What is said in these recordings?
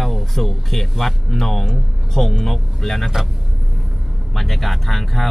เข้าสู่เขตวัดหนองพงนกแล้วนะครับ บรรยากาศทางเข้า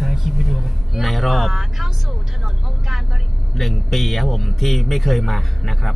ถ่ายคลิปวิดีโอกันในรอบเลี้ยวขวาเข้าสู่ถนนองค์การบริหนึ่งปีครับผมที่ไม่เคยมานะครับ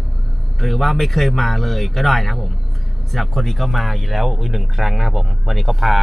หรือว่าไม่เคยมาเลยก็ได้นะครับผมสำหรับคนนี้ก็มาอยู่แล้วอีกหนึ่งครั้งนะครับผม วันนี้ก็พา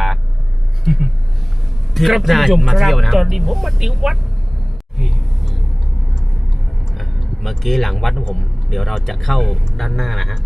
เที่ยวครับท่านผู้ชมมาครัเที่ยวนะคตรัอบนนี้ผมมาติววัดนี่อะเมื่อกี้หลังวัดผม เดี๋ยวเราจะเข้าด้านหน้านะฮะ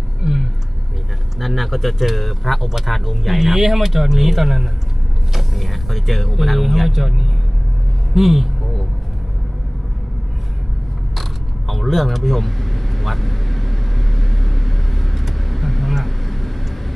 อืมนี่นะด้านหน้าก็จะเจอพระอุปทานองค์ใหญ่นะนี่ให้มาจอดนี้ตอนนั้นน่ะนี่ฮะก็จะเจออุปเอทานอองค์ให้ใหญ่มาจอดนี้นี่โอ้เอาเรื่องนะผู้ชมวัดอะข้างหน้า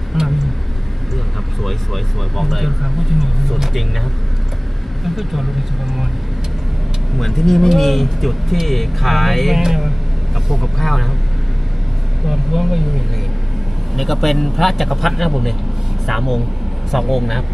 ข้างหน้าพี่เรื่องครับสวยสวยสวยบอกเลยจอดขาผู้ชนสุดจริงนะครับ แล้วก็จอดรถในสุพรรณมอญเหมือนที่นี่ไม่มีจุดที่ขายแม่เนี่ยวะกับพวกกับข้าวนะครับ จอดร่วงก็อยู่นี่นี่ นี่ก็เป็นพระจักรพรรดินะครับผมเนี่ยสามองค์สององค์นะครับ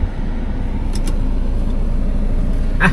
อะ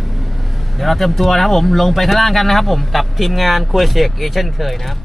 เดี๋ยวเราเตรียมตัวนะครับผมลงไปข้างล่างกันนะครับผมกับทีมงานคุยเสกเอเช่นเคยนะครับ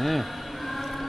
อืม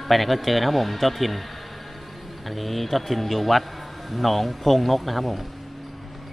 ไปไหนก็เจอนะครับผมเจ้าถิ่น อันนี้เจ้าถิ่นอยู่วัดหนองพงนกนะครับผม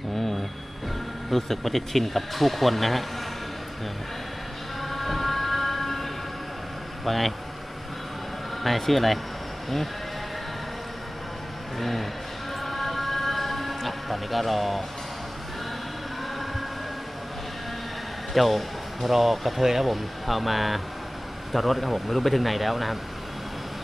อืมรู้สึกว่าจะชินกับผู้คนนะฮะอืมว่าไงนายชื่ออะไร อืมอะตอนนี้ก็รอ เจ้ารอกระเทยนะครับผม เอามาจอดรถครับผมไม่รู้ไปถึงไหนแล้วนะครับ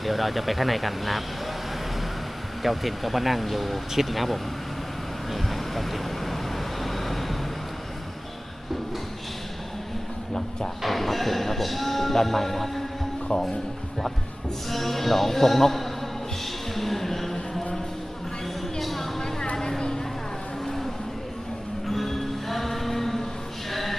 เดี๋ยวเราจะไปข้างในกันนะครับ เจ้าถิ่นก็มานั่งอยู่ชิดนะครับผมนี่ครับเจ้าถิ่นหลังจากมาถึงนะครับผมด้านในนะครับของวัด หนองพงนก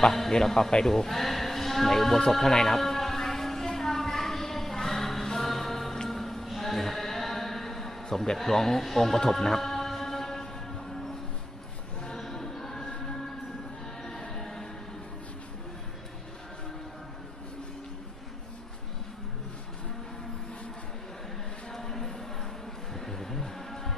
ไปเดี๋ยวเราเข้าไปดูในอุโบสถข้างในนะครับนี่ครับ สมเด็จหลวงองค์ปฐมนะครับ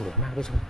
สวยมากด้วยชม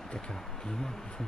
บรรยากาศดีมากคุณผู้ชม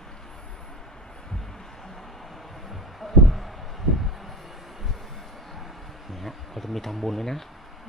เนี่ยเขาจะมีทำบุญด้วยนะ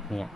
เนี่ย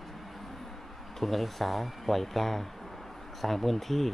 ทุนการศึกษาปล่อยปลาสร้างพื้นที่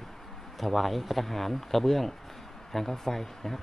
ถวายพระทหารกระเบื้องทางก็ไฟนะครับ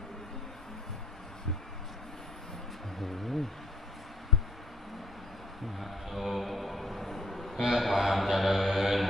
โอ้โหเพื่อความเจริญ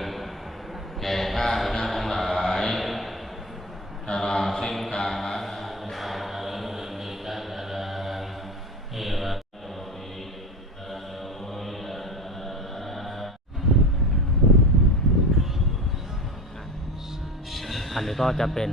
อันนี้ก็จะเป็น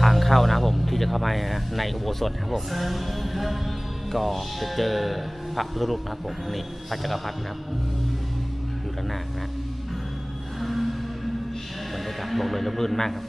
ทางเข้านะผมที่จะเข้ามาในอุโบสถนะครับผม ก็จะเจอพระรูปนะครับผมนี่พระจักรพรรดินะครับอยู่ด้านหน้านะบรรยากาศบอกเลยร่มรื่นมากครับ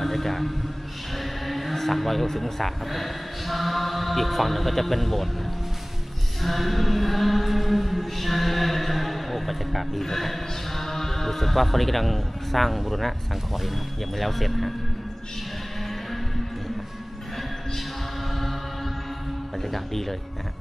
บรรยากาศ360องศาครับผมอีกฝั่งหนึงก็จะเป็นโบสถ์ากาศดีเลยนะรู้สึกว่าคนนี้กำลังสร้างบูรณะสังขรณ์อยนะยังไม่แล้วเสร็จฮะบรรยากาศดีเลยนะฮะ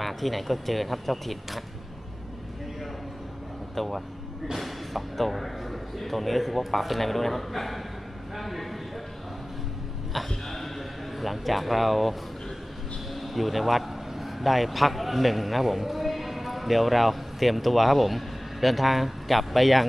มาที่ไหนก็เจอครับเจ้าถิ่นนะฮะตัวสองตัวตัวนี้รู้สึกว่าป่าเป็นอะไรไม่รู้นะครับหลังจากเราอยู่ในวัด ได้พักหนึ่งนะครับผม เดี๋ยวเราเตรียมตัวครับผม เดินทางกลับไปยัง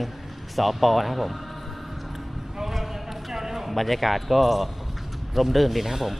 สอปอนะครับผม บรรยากาศก็ร่มรื่นดีนะครับผม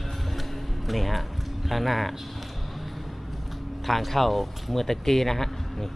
นี่ฮะข้างหน้า ทางเข้าเมื่อตะกี้นะฮะนี่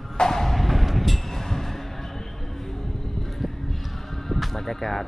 บรรยากาศ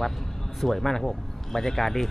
วัดสวยมากนะครับผมบรรยากาศดี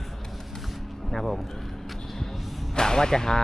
นะครับผม กะว่าจะหา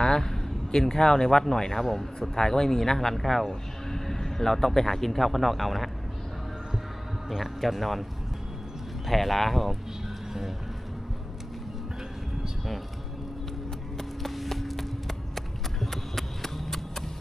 กินข้าวในวัดหน่อยนะครับผมสุดท้ายก็ไม่มีนะร้านข้าว เราต้องไปหากินข้าวข้างนอกเอานะฮะนี่ฮะเจ้านอนแผ่ล้าครับผม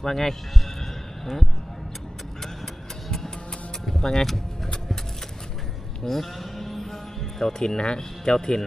ว่าไงว่าไงเจ้าถิ่นนะฮะ เจ้าถิ่น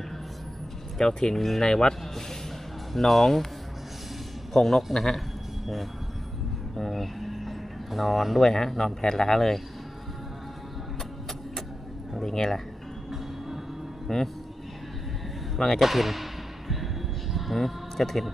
เจ้าถิ่นในวัด น้องพงนกนะฮะนอนด้วยฮะ นอนแผ่ล้าเลยเป็นไงล่ะว่าไงเจ้าถิ่นเจ้าถิ่น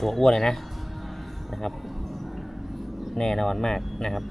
ตัวอ้วนเลยนะ นะครับ แน่นอนมากนะครับ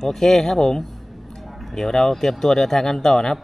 โอเคครับผม เดี๋ยวเราเตรียมตัวเดินทางกันต่อนะครับ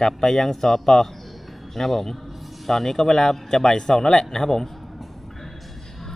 กลับไปยังสอปอนะครับผม ตอนนี้ก็เวลาจะบ่ายสองนั่นแหละนะครับผม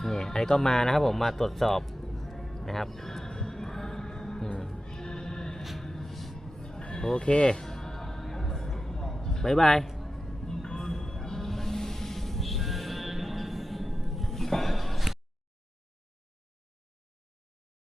นี่อันนี้ก็มานะครับผมมาตรวจสอบนะครับโอเคบายบาย